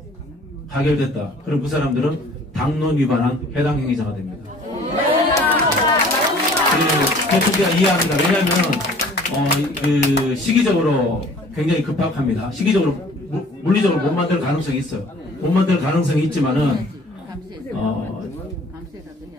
가결됐다. 그럼 그 사람들은 당론 위반한 해당 행위자가 됩니다. 그 대통령가 이해합니다. 왜냐하면 어, 그 시기적으로 굉장히 급박합니다. 시기적으로 무- 물리적으로 못 만들 가능성이 있어요. 못 만들 가능성이 있지만은 어,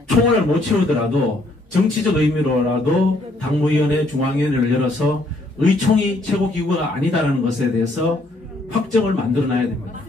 총을 못 치우더라도 정치적 의미로라도 당무위원회 중앙위원회를 열어서 의총이 최고 기구가 아니다라는 것에 대해서 확정을 만들어놔야 됩니다.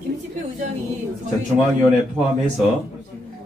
김치표 의장이 자, 중앙위원회 포함해서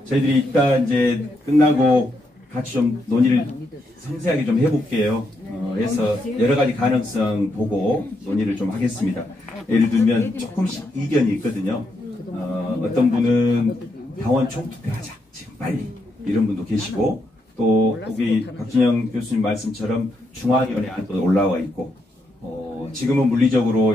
저희들이 이따 이제 끝나고 같이 좀 논의를 상세하게 좀 해볼게요. 어, 해서 여러 가지 가능성 보고 논의를 좀 하겠습니다. 예를 들면 조금씩 이견이 있거든요. 어, 어떤 분은 당원 총투표하자. 지금 빨리. 이런 분도 계시고 또 우리 박진영 교수님 말씀처럼 중앙위원회 안도 올라와 있고 어, 지금은 물리적으로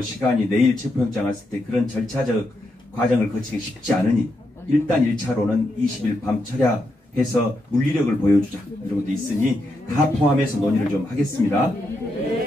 시간이 내일 체포영장 왔을 때 그런 절차적 과정을 거치기 쉽지 않으니 일단 1차로는 20일 밤 철야해서 물리력을 보여주자 이런 것도 있으니 다 포함해서 논의를 좀 하겠습니다.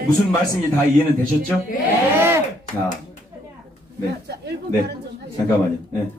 무슨 말씀인지 다 이해는 되셨죠? 자, 네, 네, 잠깐만요. 네.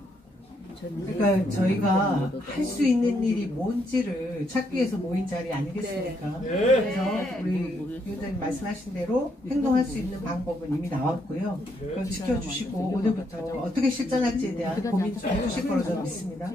그러니까 저희가 할 수 있는 일이 뭔지를 찾기 위해서 모인 자리 아니겠습니까? 그래서 우리 위원장님 말씀하신 대로 행동할 수 있는 방법은 이미 나왔고요. 그걸 지켜주시고 오늘부터 어떻게 실천할지에 대한 고민 좀 해주실 거로 저는 믿습니다.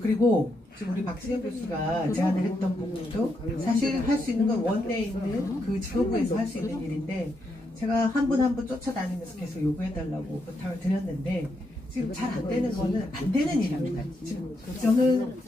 그리고 지금 우리 박진영 교수가 제안을 했던 부분도 사실 할 수 있는 건 원내에 있는 그 지도부에서 할 수 있는 일인데 제가 한 분 한 분 쫓아다니면서 계속 요구해달라고 부탁을 드렸는데 지금 잘 안 되는 거는 안 되는 일입니다. 지금 저는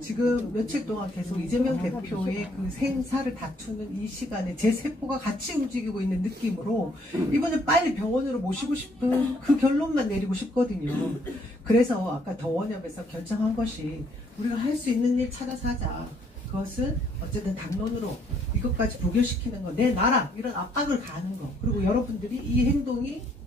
지금 며칠 동안 계속 이재명 대표의 그 생사를 다투는 이 시간에 제 세포가 같이 움직이고 있는 느낌으로 이번에 빨리 병원으로 모시고 싶은 그 결론만 내리고 싶거든요. 그래서 아까 더원협에서 결정한 것이 우리가 할 수 있는 일 찾아서 하자. 그것은 어쨌든 당론으로 이것까지 부결시키는 거, 내 나라 이런 압박을 가하는 거, 그리고 여러분들이 이 행동이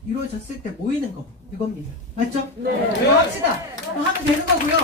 이루어졌을 때 모이는 거 이겁니다. 맞죠? 네. 합시다. 하면 되는 거고요.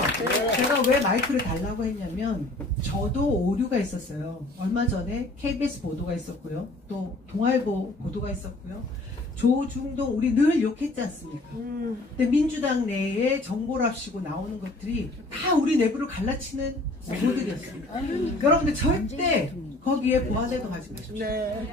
제가 왜 마이크를 달라고 했냐면 저도 오류가 있었어요. 얼마 전에 KBS 보도가 있었고요. 또 동아일보 보도가 있었고요. 조중동 우리 늘 욕했지 않습니까? 근데 민주당 내에 정보랍시고 나오는 것들이 다 우리 내부를 갈라치는 오보들이었습니다. 여러분들 절대 거기에 보완해도 가지 마십시오.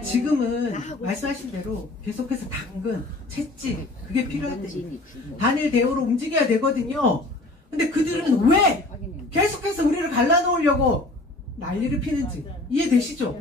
지금은 말씀하신 대로 계속해서 당근, 채찍 그게 필요할 때입니다. 단일 대우로 움직여야 되거든요. 근데 그들은 왜 계속해서 우리를 갈라놓으려고 난리를 피는지 이해되시죠?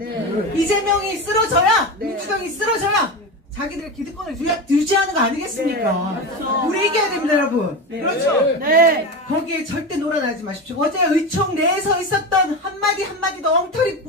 이재명이 쓰러져야 민주당이 쓰러져야 자기들의 기득권을 유지- 유지하는 거 아니겠습니까? 우리 이겨야 됩니다, 여러분. 그렇죠? 네. 거기에 절대 놀아나지 마십시오. 어제 의총 내에서 있었던 한마디 한마디도 엉터리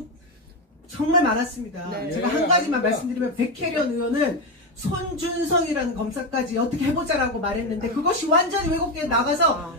정말 많았습니다. 제가 한 가지만 말씀드리면 백혜련 의원은 손준성이라는 검사까지 어떻게 해보자라고 말했는데 그것이 완전히 왜곡돼 나가서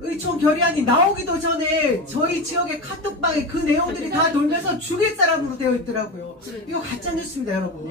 의총 결의안이 나오기도 전에 저희 지역의 카톡방에 그 내용들이 다 돌면서 죽일 사람으로 되어 있더라고요. 이거 가짜 뉴스입니다, 여러분.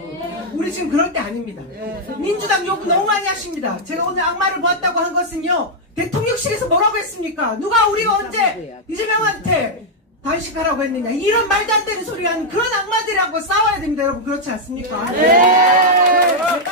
우리 지금 그럴 때 아닙니다. 민주당 요구 너무 많이 하십니다. 제가 오늘 악마를 보았다고 한 것은요. 대통령실에서 뭐라고 했습니까? 누가 우리가 언제 이재명한테 단식하라고 했느냐 이런 말도 안 되는 소리 하는 그런 악마들하고 싸워야 됩니다 여러분 그렇지 않습니까? 제발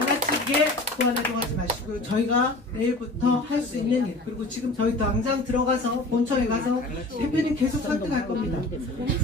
갈라치기에 보완해도 하지 마시고 저희가 내일부터 할 수 있는 일 그리고 지금 저희 당장 들어가서 본청에 가서 대표님 계속 설득할 겁니다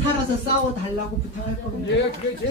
살아서 싸워달라고 부탁할 겁니다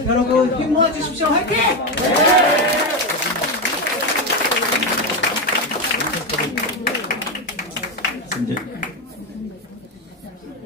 여러분 힘 모아주십시오 화이팅! 이제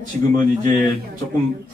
지금은 이제 조금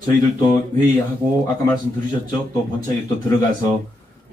저희들도 회의하고 아까 말씀 들으셨죠? 또 본청에 또 들어가서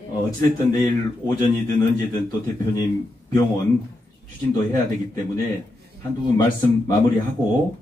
어, 어찌됐든 내일 오전이든 언제든 또 대표님 병원 추진도 해야 되기 때문에 한두 분 말씀 마무리하고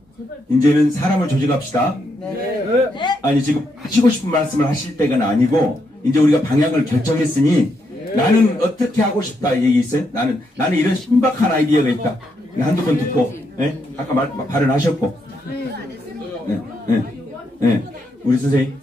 이제는 사람을 조직합시다. 아니 지금 하시고 싶은 말씀을 하실 때가 아니고 이제 우리가 방향을 결정했으니 나는 어떻게 하고 싶다 이 얘기 있어요? 나는 나는 이런 신박한 아이디어가 있다. 한두 번 듣고 예? 아까 말, 발언하셨고 예, 예, 예. 우리 선생님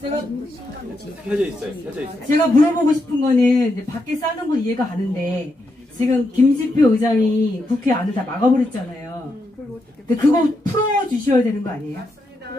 제가 켜져 있어요. 켜져 있어요. 제가 물어보고 싶은 거는 이제 밖에 싸는 건 이해가 가는데 지금 김진표 의장이 국회 안을 다 막아버렸잖아요. 근데 그거 풀어주셔야 되는 거 아니에요?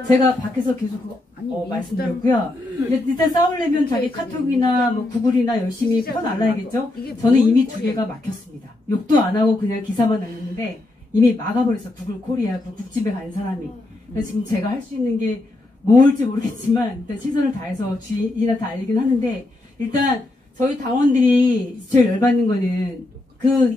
제가 밖에서 계속 어, 말씀드렸고요. 일단 싸우려면 자기 카톡이나 뭐 구글이나 열심히 펴날라야겠죠? 저는 이미 두 개가 막혔습니다. 욕도 안 하고 그냥 기사만 날렸는데 이미 막아버렸어. 구글 코리아 그 국집에 간 사람이. 그래서 지금 제가 할 수 있는 게 뭘지 모르겠지만 일단 최선을 다해서 주인이나 다 알리긴 하는데 일단 저희 당원들이 제일 열받는 거는 그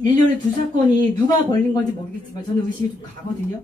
일련의 두 사건이 누가 벌린 건지 모르겠지만 저는 의심이 좀 가거든요.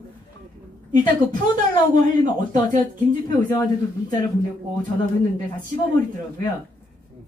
일단 그 풀어달라고 하려면 어떠? 제가 김진표 의장한테도 문자를 보냈고 전화도 했는데 다 씹어버리더라고요.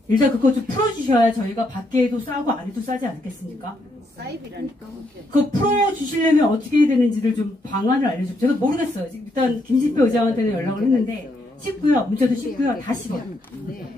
일단 그거 좀 풀어주셔야 저희가 밖에도 싸고 안에도 싸지 않겠습니까? 사입이라니까. 그 풀어주시려면 어떻게 해야 되는지를 좀 방안을 알려주세요. 제가 모르겠어요. 일단 김진표 의장한테는 연락을 했는데 쉽고요. 문자도 쉽고요. 다 씹어요.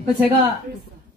그래서 제가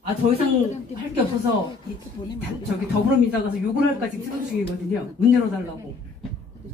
아 더 이상 할 게 없어서 이- 다- 저기 더불어민주당 가서 욕을 할까 지금 생각 중이거든요. 문 열어달라고.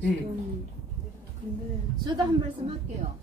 네. 저도 한 말씀 할게요.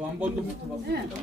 한 번도 못 해봤습니다.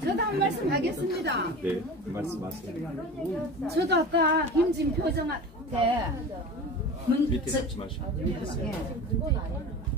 저도 한 말씀 하겠습니다. 네 말씀하세요. 저도 아까 김진표 장한테 문, 밑에 저, 잡지 마시고. 예.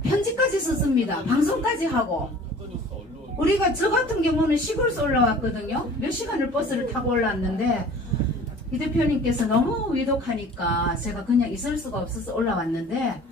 편지까지 썼습니다. 방송까지 하고. 우리가 저 같은 경우는 시골에서 올라왔거든요. 몇 시간을 버스를 타고 올라왔는데 이 대표님께서 너무 위독하니까 제가 그냥 있을 수가 없어서 올라왔는데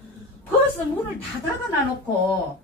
거기서 문을 다 닫아놔 놓고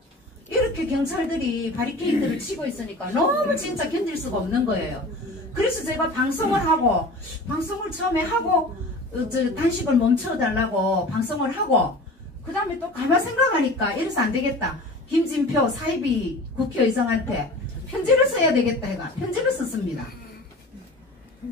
이렇게 경찰들이 바리케이드를 치고 있으니까 너무 진짜 견딜 수가 없는 거예요. 그래서 제가 방송을 하고 방송을 처음에 하고 어, 저 단식을 멈춰달라고 방송을 하고 그 다음에 또 가만 생각하니까 이래서 안 되겠다. 김진표 사이비 국회의장한테 편지를 써야 되겠다 해가 편지를 썼습니다.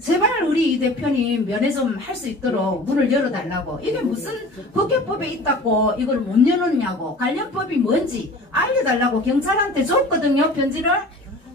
제발 우리 이 대표님 면회 좀 할 수 있도록 문을 열어달라고. 이게 무슨 국회법에 있다고 이걸 못 열었냐고. 관련법이 뭔지 알려달라고 경찰한테 줬거든요 편지를.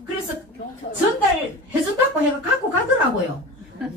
그래서 전달해준다고 해가 갖고 가더라고요.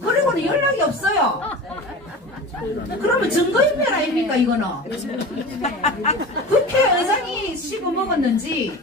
그리고는 연락이 없어요. 그러면 증거인멸 아닙니까 이거는? 국회의장이 씹어 먹었는지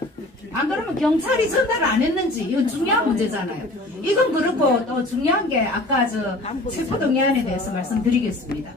안 그러면 경찰이 전달을 안 했는지 이건 중요한 문제잖아요. 이건 그렇고 또 중요한 게 아까 저 체포동의안에 대해서 말씀드리겠습니다.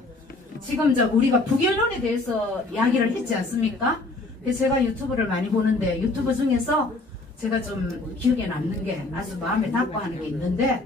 지금 저 우리가 부결론에 대해서 이야기를 했지 않습니까? 그래서 제가 유튜브를 많이 보는데 유튜브 중에서 제가 좀 기억에 남는 게 아주 마음에 닿고 하는 게 있는데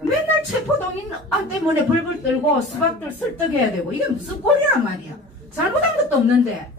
맨날 체포동의안 때문에 벌벌 떨고 수박들 설득해야 되고 이게 무슨 꼴이란 말이야. 잘못한 것도 없는데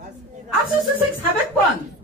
압수수색 400번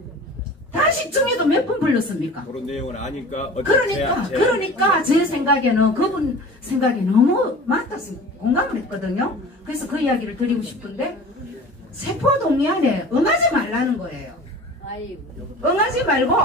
단식 중에도 몇 번 불렀습니까? 그런 내용은 아니까 그러니까 제안- 제안- 그러니까 제 생각에는 그분 생각이 너무 맞다서 공감을 했거든요. 그래서 그 이야기를 드리고 싶은데 세포 동의안에 응하지 말라는 거예요. 응하지 말고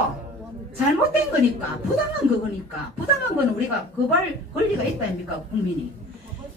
잘못된 거니까 부당한 거니까 부당한 건 우리가 거발 권리가 있다 아닙니까 국민이.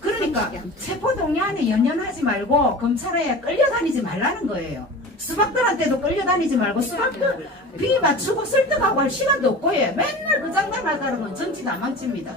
그러니까 세포 동의안에 연연하지 말고 검찰에 끌려다니지 말라는 거예요. 수박들한테도 끌려다니지 말고 수박들 비 맞추고 설득하고 할 시간도 없고 예. 맨날 그 장난하다는 정치 다 망칩니다.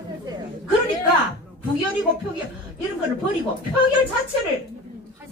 그러니까 부결이고 표결 이런 거를 버리고 표결 자체를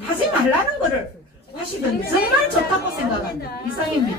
하지 말라는 거를 하시면 정말 좋다고 생각합니다. 이상입니다.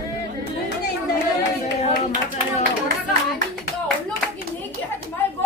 나라가 아니니까 언론적인 얘기하지 말고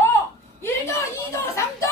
1도, 2도, 3도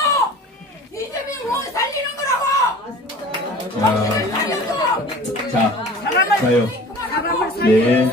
이재명 의원 살리는 거라고! 자, 자, 자요. 네.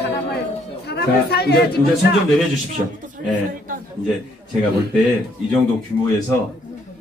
자, 이제, 이제 손 좀 내려주십시오. 예. 이제 제가 볼 때 이 정도 규모에서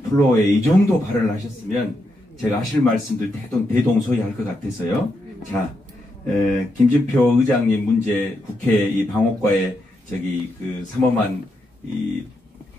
플로어에 이 정도 발언을 하셨으면 제가 하실 말씀들 대동, 대동소이할 것 같아서요. 자, 에, 김진표 의장님 문제 국회 이 방어과에 저기 그 삼엄한 이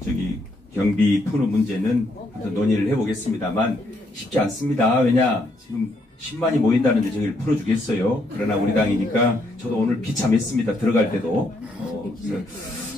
저기 경비 푸는 문제는 논의를 해보겠습니다.만 쉽지 않습니다. 왜냐 지금 10만이 모인다는데 저기를 풀어주겠어요. 그러나 우리 당이니까 저도 오늘 비참했습니다. 들어갈 때도 어,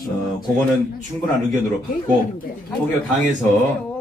어, 그거는 충분한 의견으로 받고 거기가 당에서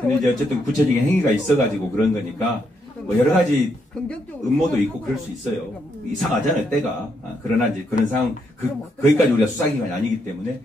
근데 이제 어쨌든 구체적인 행위가 있어가지고 그런 거니까 뭐 여러 가지 음모도 있고 그럴 수 있어요. 이상하잖아요, 때가. 아, 그러나 이제 그런 상황, 그, 거기까지 우리가 수사기관이 아니기 때문에.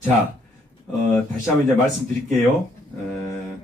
자, 어, 다시 한번 이제 말씀드릴게요. 어,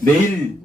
내일 어,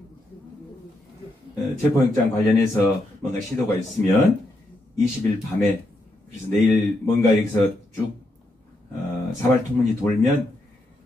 체포영장 관련해서 뭔가 시도가 있으면 20일 밤에 그래서 내일 뭔가 여기서 쭉 어, 사발통문이 돌면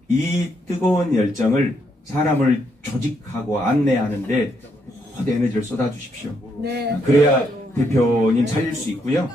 이 뜨거운 열정을 사람을 조직하고 안내하는데 모든 에너지를 쏟아주십시오. 네. 그래야 대표님 살릴 수 있고요.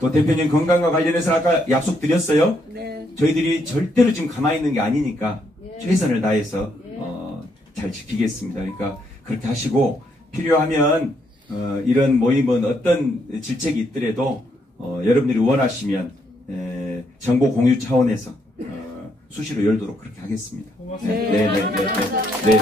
또 대표님 건강과 관련해서 아까 약속 드렸어요. 네. 저희들이 절대로 지금 가만히 있는 게 아니니까 최선을 다해서 어, 잘 지키겠습니다. 그러니까 그렇게 하시고 필요하면 어, 이런 모임은 어떤 질책이 있더라도 어, 여러분들이 원하시면 에, 정보 공유 차원에서 어, 수시로 열도록 그렇게 하겠습니다. 네, 네, 네, 네, 네. 네.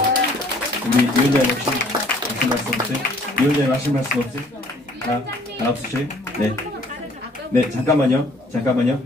우리 위원장님 혹시 하실 말씀 없어요? 위원장님 하실 말씀 없어요? 다, 다 없으세요? 네. 네, 잠깐만요. 잠깐만요.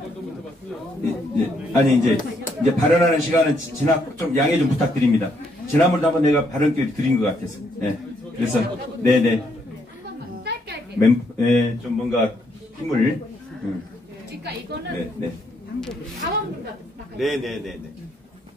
예, 예. 아니, 이제, 이제 발언하는 시간은 지- 지나, 좀 양해 좀 부탁드립니다. 지난번에도 한번 내가 발언 기회를 드린 것 같아서. 네. 그래서, 네네. 멤, 예, 좀 뭔가 힘을. 음, 그러니까 이거는 네, 네. 자원분과 네네네네.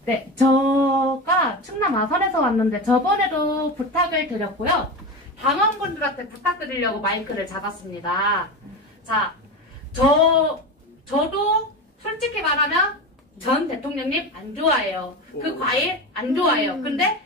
네, 저가 충남 아산에서 왔는데 저번에도 부탁을 드렸고요. 당원분들한테 부탁드리려고 마이크를 잡았습니다. 자, 저, 저도 솔직히 말하면 전 대통령님 안 좋아해요. 그 과일 안 좋아해요. 근데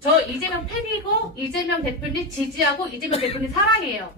저 이재명 팬이고 이재명 대표님 지지하고 이재명 대표님 사랑해요.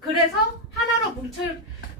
그래서 하나로 뭉쳐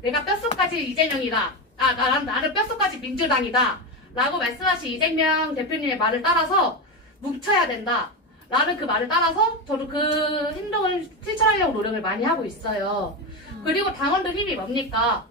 내가 뼛속까지 이재명이다. 아, 나, 나는 뼛속까지 민주당이다. 라고 말씀하신 이재명 대표님의 말을 따라서 뭉쳐야 된다. 라는 그 말을 따라서 저도 그 행동을 실천하려고 노력을 많이 하고 있어요. 그리고 당원들 힘이 뭡니까?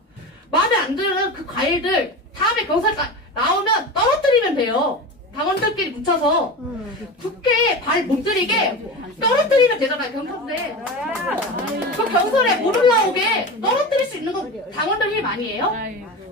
마음에 안 드는 그 과일들 다음에 경찰 가- 나오면 떨어뜨리면 돼요. 당원들끼리 뭉쳐서 국회에 발 못 들이게 떨어뜨리면 되잖아요 경선대 그 경선에 못 올라오게 떨어뜨릴 수 있는 건 당원들 힘 아니에요?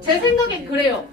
제 생각엔 그래요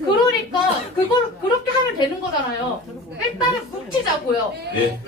그러니까 그걸 그렇게 하면 되는 거잖아요 일단은 뭉치자고요 네.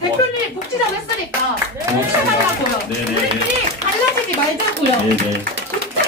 대표님이 뭉치자고 했으니까 뭉쳐달라고요 네, 네, 네. 우리끼리 갈라지지 말자고요 네네.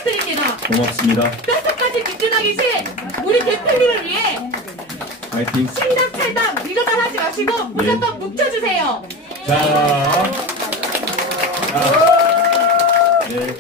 부탁드립니다 고맙습니다. 뼛속까지 민주당이신 우리 대표님을 위해 파이팅. 신당팔당 밀어당 하지 마시고 무조건 뭉쳐주세요. 자. 자. 네.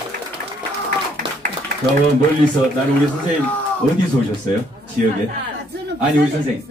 저 멀리서 나는 우리 선생님 어디서 오셨어요? 지역에? 저는 아니 우리 선생님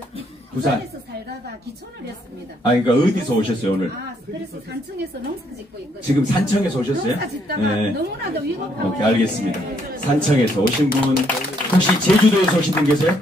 부산. 살다가 기촌을 했습니다. 아 그러니까 어디서 오셨어요 오늘? 아, 그래서 산청에서 농사 짓고 있거든요. 지금 산청에서 오셨어요? 농사 짓다가 네. 너무나도 위급하고 오케이 알겠습니다. 산청에서 오신 분 혹시 제주도에서 오신 분 계세요?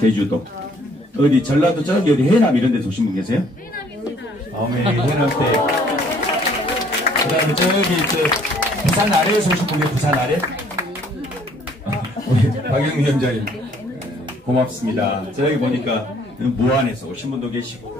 제주도 어디 전라도 저기 어디 해남 이런 데서 오신 분 계세요? 어메 해남 때 그다음에 저기 저 부산 아래에서 오신 분 계세요? 부산 아래? 아, 우리 박영미 위원장님 네, 고맙습니다. 저기 보니까 무안에서 오신 분도 계시고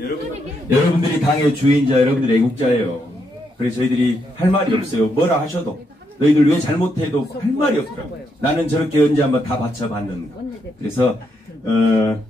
여러분, 여러분들이 당의 주인자 여러분들이 애국자예요. 그래서 저희들이 할 말이 없어요. 뭐라 하셔도 너희들 왜 잘못해도 할 말이 없더라고. 나는 저렇게 언제 한번 다 바쳐봤는가. 그래서 어,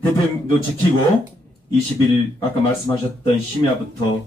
대표님도 지키고 20일 아까 말씀하셨던 심야부터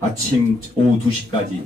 아침 오후 2시까지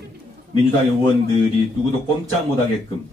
민주당의 의원들이 누구도 꼼짝 못하게끔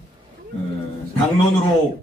어, 당론으로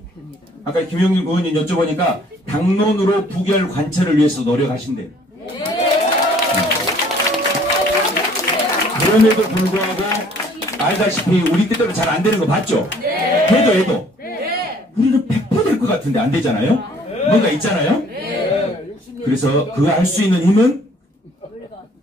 아까 김영준 의원님 여쭤보니까 당론으로 부결 관철을 위해서 노력하신대요. 그럼에도 불구하고 알다시피 우리 뜻대로 잘 안 되는 거 봤죠? 해도 해도 우리는 100%될 것 같은데 안 되잖아요? 뭔가 있잖아요? 그래서 그거 할 수 있는 힘은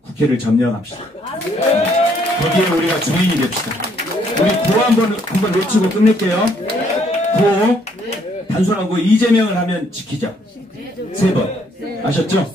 국회를 점령합시다. 거기에 우리가 주인이 됩시다. 우리 구호 한번 한번 외치고 끝낼게요. 구호 단순한 거 이재명을 하면 지키자. 세 번. 아셨죠?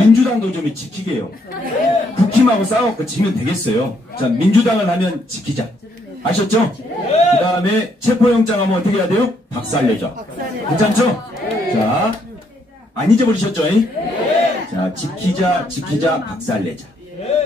민주당도 좀 지키게 해요. 국힘하고 싸워갖고 지면 되겠어요. 자, 민주당을 하면 지키자. 아셨죠? 그 다음에 체포영장 하면 어떻게 해야 돼요? 박살내자. 괜찮죠? 자, 안 잊어버리셨죠? 잉? 자, 지키자, 지키자, 박살내자.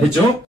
됐죠?